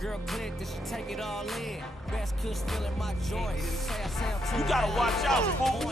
girl click, then she take it all in. Best kush feeling my joints. Say I sound too You gotta watch out, fool.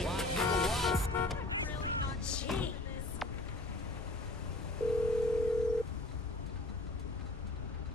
Really not cheap.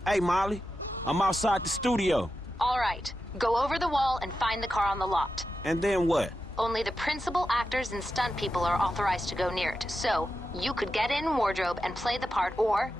Hey, Molly. I'm outside the studio. All right, go over the wall and find the car on the lot. And then what? Only the principal actors and stunt people are authorized to go near it. So, you could get in wardrobe and play the part or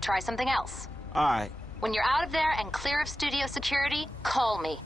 try something else. All right. When you're out of there and clear of studio security, call me.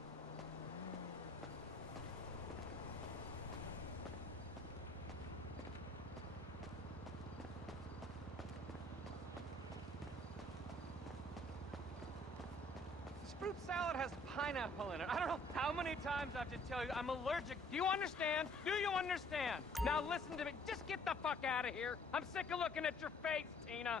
Fruit salad has pineapple in it. I don't know how many times I have to tell you I'm allergic. Do you understand? Do you understand? Now listen to me. Just get the fuck out of here. I'm sick of looking at your face, Tina.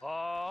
Oh,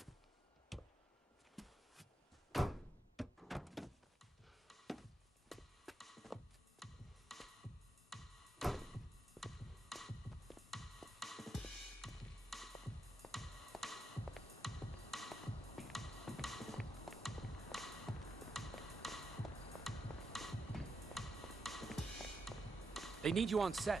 They need you on set.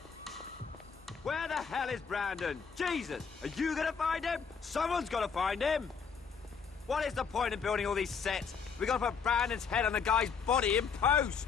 Where the hell is Brandon? Jesus! Are you gonna find him? Someone's gotta find him! What is the point in building all these sets? We gotta put Brandon's head on the guy's body in post!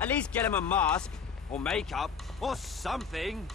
At least get him a mask, or makeup, or something!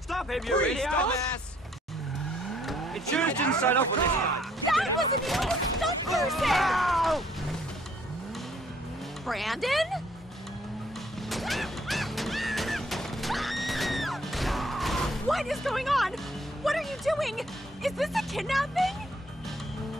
Stop him, you Please, idiot! dumbass! Insurance didn't sign off on this guy! That wasn't even a stunt person! Ow! Brandon? What is going on? What are you doing? Is this a kidnapping?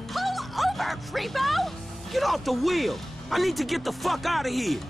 Pull over, creepo! Get off the wheel. I need to get the fuck out of here.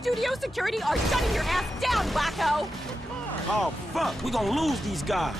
Studio security are shutting your ass down, wacko! Oh, fuck. We gonna lose these guys.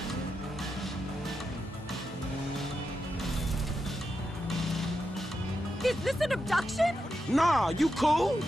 Is this an abduction? Nah, you cool?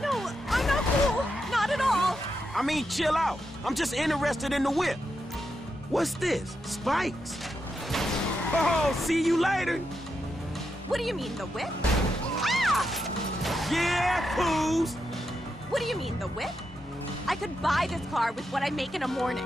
No, I'm not cool. Not at all. I mean, chill out. I'm just interested in the whip. What's this? Spikes? Oh, see you later. What do you mean, the whip? Ah! Yeah, fools. What do you mean, the whip? I could buy this car with what I make in a morning.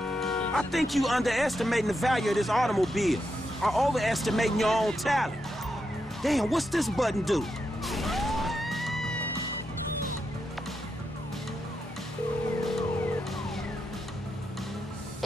I think you underestimating the value of this automobile. Or overestimating your own talent. Damn, what's this button do?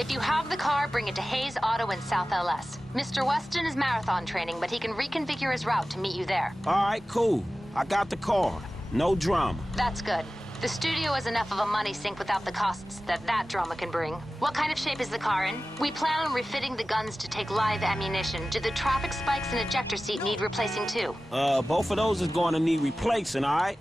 If you have the car, bring it to Hayes Auto in South LS. Mr. Weston is marathon training, but he can reconfigure his route to meet you there. All right, cool. I got the car. No drama. That's good. The studio is enough of a money sink without the costs that that drama can bring. What kind of shape is the car in? We plan on refitting the guns to take live ammunition. Do the traffic spikes and ejector seat need replacing too? Uh, both of those is going to need replacing, all right?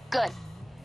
Good.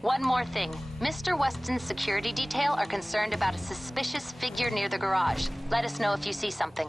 One more thing. Mr. Weston's security detail are concerned about a suspicious figure near the garage. Let us know if you see something.